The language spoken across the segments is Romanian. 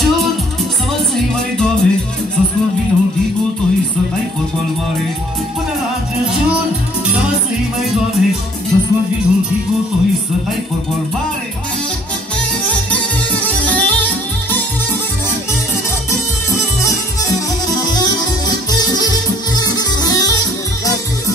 Ciut, să vă ții, măi, Doamne Să scot vinul din butoi Să dai fotbal mare Până la Crăciun Să vă ții, măi, Doamne Să scot vinul din butoi Să dai fotbal mare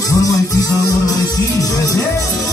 Vor mai fi, dar vor mai fi Yeah!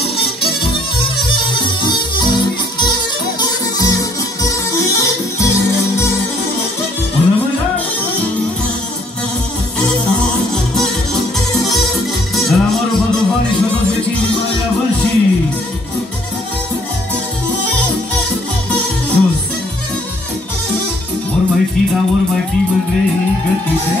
सीधा और माटी बन रहे गति से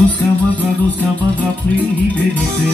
नुस्खा मंत्रा नुस्खा मंत्रा प्रेम ही से।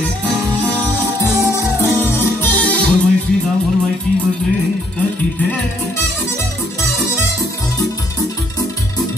और मैं सीधा और माटी बन रहे गति से।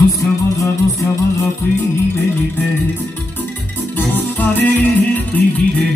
नुस्खा मंत्रा नुस्खा मंत्रा प्रेम ही से। अरे धीरे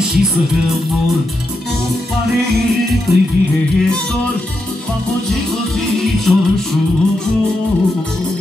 și să rămur O pare privire e dor. Papogei cu picior și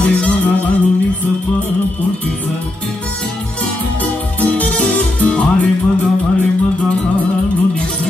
Are ora la luniță pe portiță Are mă da, are mă da la luniță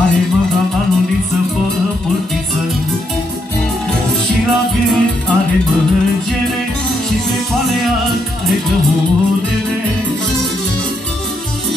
Are mă da la luniță pe portiță Și la gât are mărgele Și pe palea are cămodele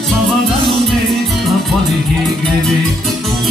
M-a băgat unde la poale e grele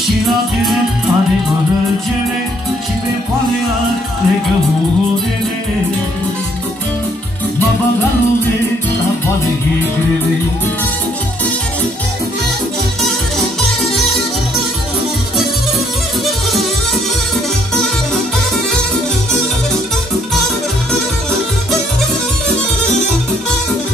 Și la gât are mărgele බිබි පලයක් එක හෝරෙනේ මම ගනුවේ පලගේ කෙරේ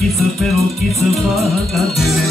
rochiță, pe rochiță fac adele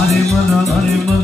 Are mâna, are mâna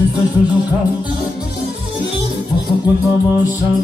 și să te juca M-a făcut mama așa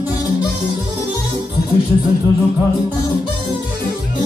Să și să juca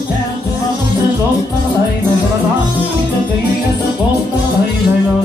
Te-am dat de loc, la la la la la Și te găină să pot, la la la la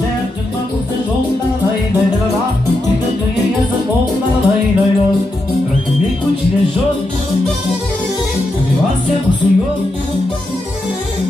Te-am dat de loc, la la la la la la Și te să pot, la la la la Dragul mie cu cine joc? Cu nevastea, cu suioc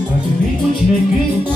Dragul mie cu cine gând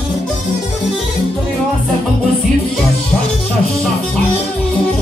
Brasil. Chá, chá, chá, chá.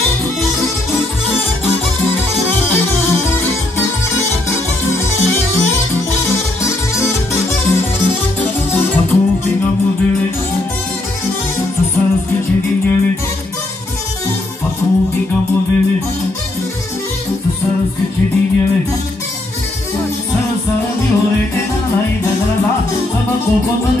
我关